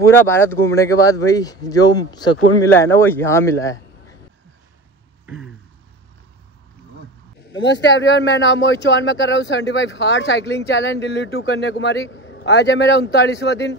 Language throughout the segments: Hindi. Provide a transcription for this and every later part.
पूरा भारत घूमने के बाद भाई, जो सुकून मिला है ना, वो यहाँ मिला है। नमस्ते एवरीवन मैं नाम मोहित चौहान, मैं कर रहा हूँ seventy five hard cycling challenge Delhi to Kanyakumari. आज है मेरा उनतालीसवा दिन।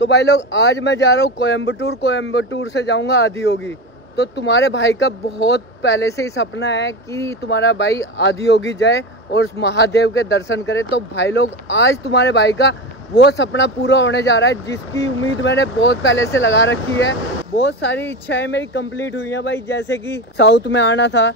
तो भाई लोग, आज मैं जा रहा हूँ कोयम्बटूर कोयम्बटूर से जाऊँगा आदि योगी तो तुम्हारे भाई का बहुत पहले से ही सपना है कि तुम्हारा भाई आदि योगी जाए और महादेव के दर्शन करे। तो भाई लोग, आज तुम्हारे भाई का वो सपना पूरा होने जा रहा है, जिसकी उम्मीद मैंने बहुत पहले से लगा रखी है। बहुत सारी इच्छाएँ मेरी कंप्लीट हुई हैं भाई, जैसे कि साउथ में आना था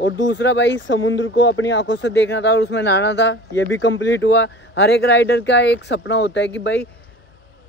और दूसरा भाई, समुद्र को अपनी आँखों से देखना था और उसमें नहाना था, ये भी कंप्लीट हुआ। हर एक राइडर का एक सपना होता है कि भाई,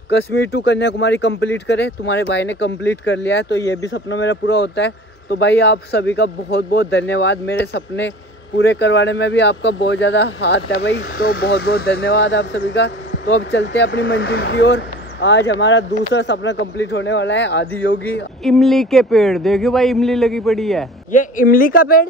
कश्मीर टू कन्याकुमारी कंप्लीट करे, तुम्हारे भाई ने कंप्लीट कर लिया है तो ये भी सपना मेरा पूरा होता है। तो भाई, आप सभी का बहुत बहुत धन्यवाद। मेरे सपने पूरे करवाने में भी आपका बहुत ज़्यादा हाथ है भाई तो बहुत बहुत धन्यवाद आप सभी का। तो अब चलते हैं अपनी मंजिल की ओर। आज हमारा दूसरा सपना कंप्लीट होने वाला है आदि योगी। इमली के पेड़ देखियो भाई इमली लगी पड़ी है। ये इमली का पेड़?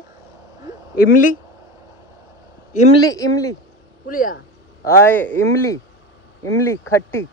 इमली? इमली इमली। पुलिया। हाँ, आए इमली। इमली खट्टी।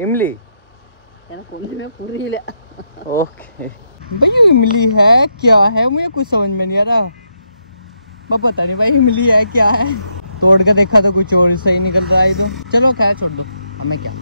इमली। भैया भाई इमली है क्या है? मुझे कुछ समझ में नहीं आ रहा। मैं पता नहीं भाई इमली है क्या है? तोड़ के देखा तो कुछ और सही निकल रहा है तो। चलो खैर छोड़ दो। हमें क्या?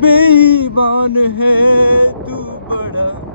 बेईमान है तू बड़ा।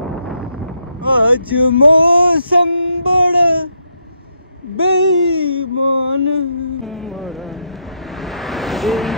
आज मौसम बड़ा। बेईमान। है बड़ा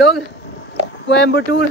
लोग कोयम्बटूर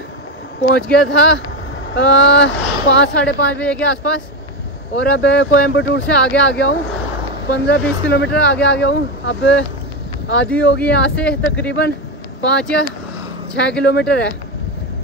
पहुँच गया था पाँच, साढ़े पाँच बजे के आसपास। और अब कोयम्बटूर से आगे आ गया हूँ, पंद्रह बीस किलोमीटर आगे आ गया हूँ। अब आधी होगी यहाँ से तकरीबन पाँच या छः किलोमीटर है।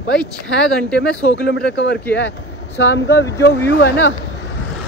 भाई छः घंटे में सौ किलोमीटर कवर किया है। शाम का जो व्यू है ना,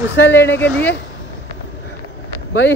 उसे लेने के लिए भाई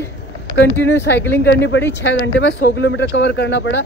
कंटिन्यू साइकिलिंग करनी पड़ी। छः घंटे में सौ किलोमीटर कवर करना पड़ा।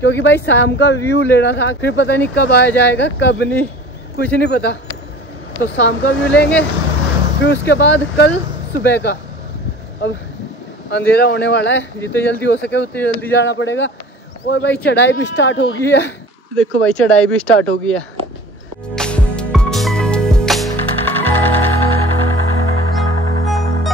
क्योंकि भाई शाम का व्यू लेना था, फिर पता नहीं कब आया जाएगा, कब नहीं, कुछ नहीं पता। तो शाम का व्यू लेंगे, फिर उसके बाद कल सुबह का। अब अंधेरा होने वाला है, जितनी जल्दी हो सके उतनी जल्दी जाना पड़ेगा। और भाई चढ़ाई भी स्टार्ट हो गई है। देखो भाई, चढ़ाई भी स्टार्ट हो गई है।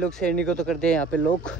लोग शेरनी को तो कर दिए यहाँ पे लोग,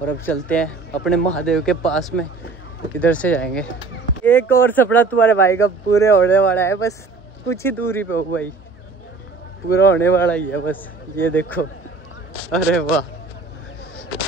और अब चलते हैं अपने महादेव के पास में, इधर से जाएँगे। एक और सपना तुम्हारे भाई का पूरे होने वाला है, बस कुछ ही दूरी पे हो भाई। पूरा होने वाला ही है, बस ये देखो। अरे वाह।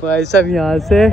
भाई सब यहाँ से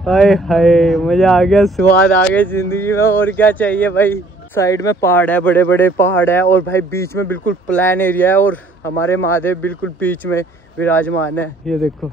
हाय हाय, मज़ा आ गया, स्वाद आ गया ज़िंदगी में, और क्या चाहिए भाई? साइड में पहाड़ है बड़े बड़े पहाड़ है, और भाई बीच में बिल्कुल प्लान एरिया है, और हमारे महादेव बिल्कुल बीच में विराजमान है। ये देखो।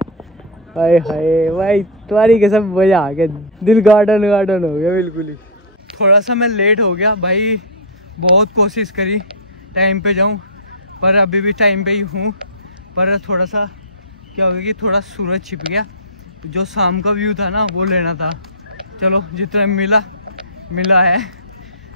हाय हाय भाई तुम्हारी कसम मज़ा आ गया। दिल गार्डन गार्डन हो गया बिल्कुल ही। थोड़ा सा मैं लेट हो गया भाई बहुत कोशिश करी टाइम पे जाऊँ पर अभी भी टाइम पे ही हूँ। पर थोड़ा सा क्या हो गया कि थोड़ा सूरज छिप गया। जो शाम का व्यू था ना वो लेना था। चलो जितना मिला मिला है।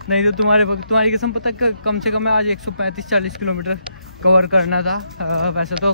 नहीं तो तुम्हारे तुम्हारी कसम पता कम से कम आज 135-40 किलोमीटर कवर करना था। अ, वैसे तो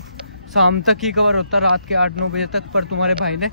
शाम तक ही कवर होता, रात के आठ नौ बजे तक, पर तुम्हारे भाई ने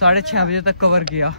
साढ़े छः बजे तक कवर किया।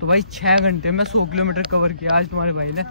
तो भाई छः घंटे में सौ किलोमीटर कवर किया आज तुम्हारे भाई ने।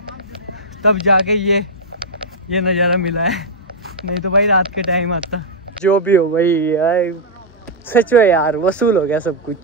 तब जाके ये ये नज़ारा मिला है। नहीं तो भाई रात के टाइम आता। जो भी हो भाई, यार, सच में यार, वसूल हो गया सब कुछ।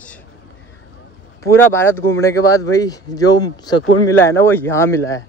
पूरा भारत घूमने के बाद भाई, जो सुकून मिला है ना, वो यहाँ मिला है।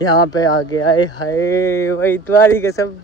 यहाँ पे आ गया आए, हाय, भाई, तुम्हारी कसम।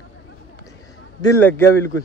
दिल लग गया बिल्कुल।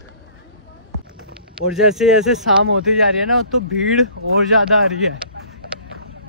और जैसे जैसे शाम होती जा रही है ना तो भीड़ और ज़्यादा आ रही है।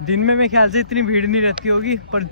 दिन में मेरे ख्याल से इतनी भीड़ नहीं रहती होगी, पर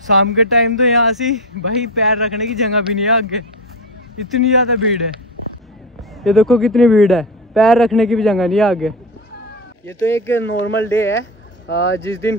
शाम के टाइम तो यहाँ से भाई पैर रखने की जगह भी नहीं है आगे। इतनी ज़्यादा भीड़ है। ये देखो कितनी भीड़ है। पैर रखने की भी जगह नहीं है आगे। ये तो एक नॉर्मल डे है। जिस दिन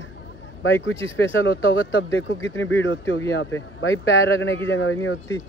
भाई कुछ स्पेशल होता होगा, तब देखो कितनी भीड़ होती होगी यहाँ पे। भाई पैर रखने की जगह भी नहीं होती।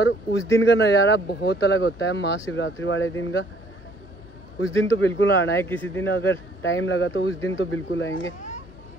पर उस दिन का नज़ारा बहुत अलग होता है महाशिवरात्रि वाले दिन का। उस दिन तो बिल्कुल आना है किसी दिन, अगर टाइम लगा तो उस दिन तो बिल्कुल आएँगे।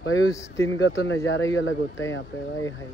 भाई, उस दिन का तो नज़ारा ही अलग होता है यहाँ पे, भाई हाई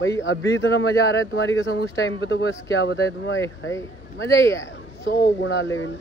भाई, अभी इतना मज़ा आ रहा है तुम्हारी कसम, उस टाइम पे तो बस क्या बताए तुम्हारे हाई मज़ा ही है, सौ गुना लेवल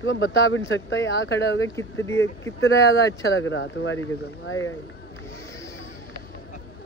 तुम्हें बता भी नहीं सकता, यहाँ खड़ा हो गया कितनी कितना ज़्यादा अच्छा लग रहा तुम्हारी कसम, हाय हाय।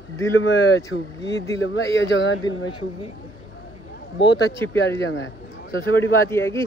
दिल में छूगी, दिल में ये जगह दिल में छूगी। बहुत अच्छी प्यारी जगह है। सबसे बड़ी बात यह है कि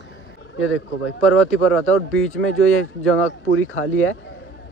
ये देखो भाई, पर्वत ही पर्वत है और बीच में जो ये जगह पूरी खाली है,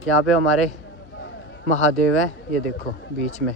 यहाँ पे हमारे महादेव है। ये देखो, बीच में।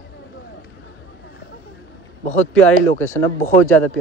बहुत प्यारी लोकेशन है, बहुत ज़्यादा प्यारी।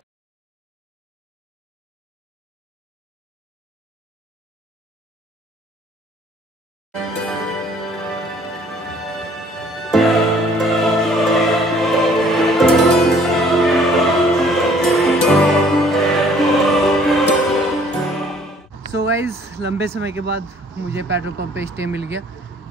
लंबे समय के बाद मुझे पेट्रोल पंप पे स्टे मिल गया,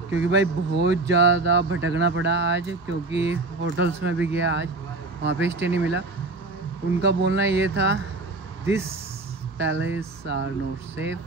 क्योंकि भाई बहुत ज़्यादा भटकना पड़ा आज, क्योंकि होटल्स में भी गया आज, वहाँ पे स्टे नहीं मिला। उनका बोलना ये था this palace are not safe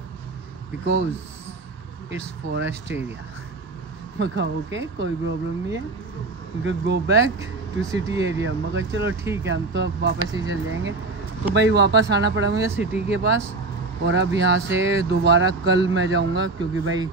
because it's forest area मगर ओके कोई प्रॉब्लम नहीं है। उनका go back to city area मगर चलो ठीक है, हम तो अब वापस ही चल जाएँगे। तो भाई वापस आना पड़ा मुझे सिटी के पास। और अब यहाँ से दोबारा कल मैं जाऊँगा, क्योंकि भाई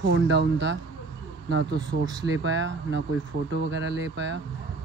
फ़ोन डाउन था। ना तो शॉर्ट्स ले पाया, ना कोई फ़ोटो वगैरह ले पाया,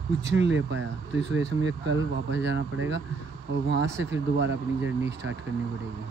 कुछ नहीं ले पाया। तो इस वजह से मुझे कल वापस जाना पड़ेगा और वहाँ से फिर दोबारा अपनी जर्नी स्टार्ट करनी पड़ेगी।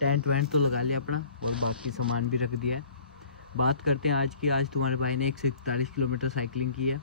टेंट वेंट तो लगा लिया अपना और बाकी सामान भी रख दिया है। बात करते हैं आज की। आज तुम्हारे भाई ने एक सौ इकतालीस किलोमीटर साइकिलिंग की है।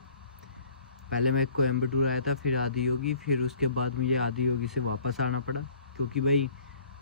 पहले मैं कोयम्बटूर आया था, फिर आदि योगी, फिर उसके बाद मुझे आदि योगी से वापस आना पड़ा, क्योंकि भाई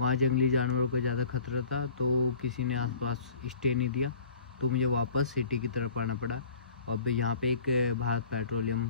वहाँ जंगली जानवरों का ज़्यादा खतरा था तो किसी ने आसपास स्टे नहीं दिया तो मुझे वापस सिटी की तरफ़ आना पड़ा। और भाई यहाँ पे एक भारत पेट्रोलियम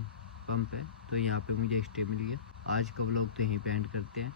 पंप है तो यहाँ पे मुझे स्टे मिल गया। आज का व्लॉग तो यहीं पे एंड करते हैं।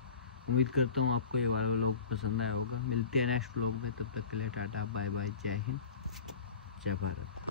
उम्मीद करता हूँ आपको ये वाला व्लॉग पसंद आया होगा। मिलते हैं नेक्स्ट व्लॉग में, तब तक के लिए टाटा बाय बाय जय हिंद, जय भारत।